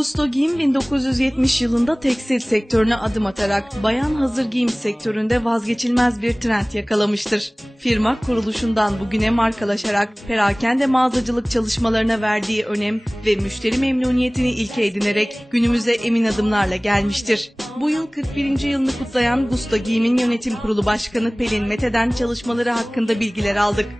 Gusto Giyim 1970 yılında tekstil sektörüne adım atarak bayan hazır giyim sektöründe vazgeçilmez bir trend yakalamıştır. Firma kuruluşundan bugüne markalaşarak perakende mağazacılık çalışmalarına verdiği önem ve müşteri memnuniyetini ilke edinerek günümüze emin adımlarla gelmiştir. Bu yıl 41. yılını kutlayan Gusto Giyim'in yönetim kurulu başkanı Pelin Mete'den çalışmaları hakkında bilgiler aldık.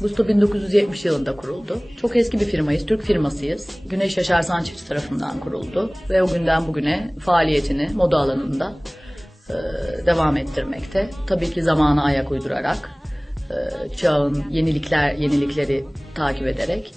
Gusto 1970 yılında kuruldu. Çok eski bir firmayız, Türk firmasıyız. Güneş Yaşarsan Çift tarafından kuruldu ve o günden bugüne faaliyetini moda alanında e, devam ettirmekte. Tabii ki zamana ayak uydurarak, e, çağın yenilikler yenilikleri takip ederek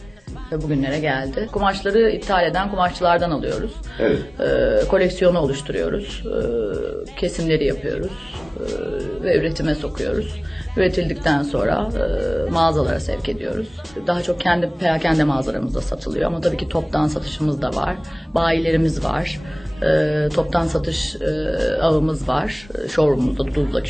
ve bugünlere geldi. Kumaşları ithal eden kumaşçılardan alıyoruz. Evet. E, koleksiyonu oluşturuyoruz. E, kesimleri yapıyoruz. e, ve üretime sokuyoruz. Üretildikten sonra e, mağazalara sevk ediyoruz. Daha çok kendi perakende mağazalarımızda satılıyor ama tabii ki toptan satışımız da var. Bayilerimiz var. E, toptan satış e, ağımız var. Showroom'umuzda, Tuzla'daki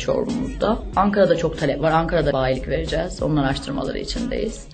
showroom'umuzda. Ankara'da çok talep var. Ankara'da bayilik vereceğiz. Onun araştırmaları içindeyiz.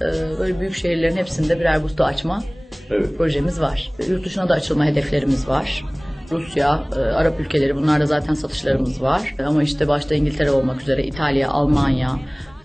E, böyle büyük şehirlerin hepsinde birer gusto açma Evet. projemiz var. Yurt dışına da açılma hedeflerimiz var. Rusya, e, Arap ülkeleri bunlarda zaten satışlarımız var. Ama işte başta İngiltere olmak üzere İtalya, Almanya,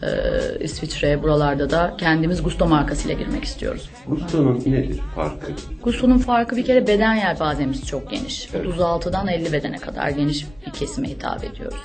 e, İsviçre buralarda da kendimiz Gusto markasıyla girmek istiyoruz. Gusto'nun nedir farkı? Gusto'nun farkı bir kere beden yelpazemiz çok geniş. Evet. 36'dan 50 bedene kadar geniş bir kesime hitap ediyoruz.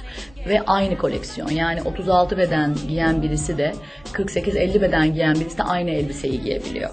Ve aynı koleksiyon yani 36 beden giyen birisi de 48-50 beden giyen birisi de aynı elbiseyi giyebiliyor.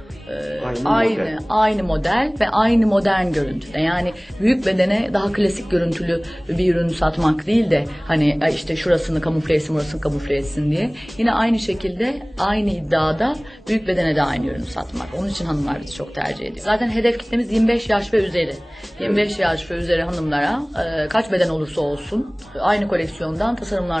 Ee, Aynı aynı model. aynı model ve aynı modern görüntüde. Yani büyük bedene daha klasik görüntülü bir ürünü satmak değil de hani "Ay işte şurasını kamufle etsin, burasını kamufle etsin diye. Yine aynı şekilde aynı iddiada büyük bedene de aynı ürünü satmak. Onun için hanımlar bizi çok tercih ediyor. Zaten hedef kitlemiz 25 yaş ve üzeri. 25 yaş ve üzeri hanımlara e, kaç beden olursa olsun aynı koleksiyondan tasarımlar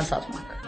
satmak.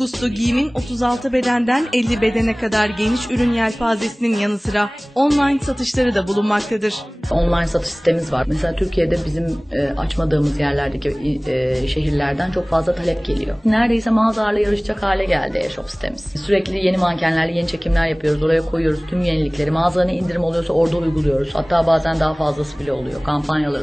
Gusto Giyim'in 36 bedenden 50 bedene kadar geniş ürün yelpazesinin yanı sıra online satışları da bulunmaktadır. Online satış sitemiz var. Mesela Türkiye'de bizim e, açmadığımız yerlerdeki e, şehirlerden çok fazla talep geliyor. Neredeyse mağazalarla yarışacak hale geldi e-shop sitemiz. Sürekli yeni mankenlerle yeni çekimler yapıyoruz. Oraya koyuyoruz tüm yenilikleri. Mağazanın indirim oluyorsa orada uyguluyoruz. Hatta bazen daha fazlası bile oluyor. Kampanyalar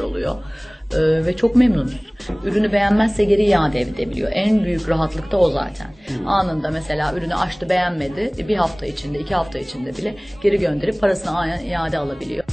oluyor. E, ve çok memnunuz. Ürünü beğenmezse geri iade edebiliyor. En büyük rahatlık da o zaten. Anında mesela ürünü açtı beğenmedi. Bir hafta içinde, iki hafta içinde bile geri gönderip parasını iade alabiliyor.